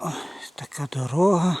Ось така дорога.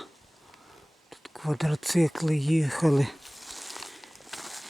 Тут квадроцикли їхали.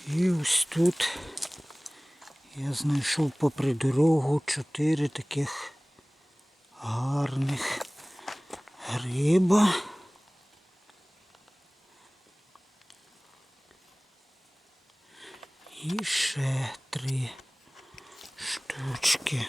І ось тут я знайшов попри дорогу чотири таких гарних гриба. І ще три штучки.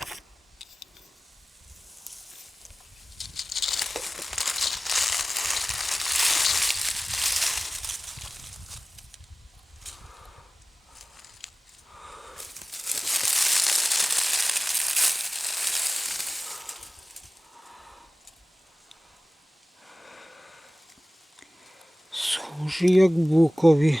Схожі як букові.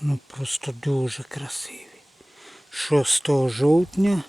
Ну просто дуже красиві. 6 жовтня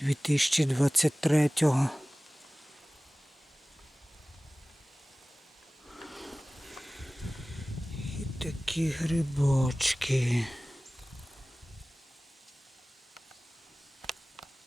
2023 І такі грибочки.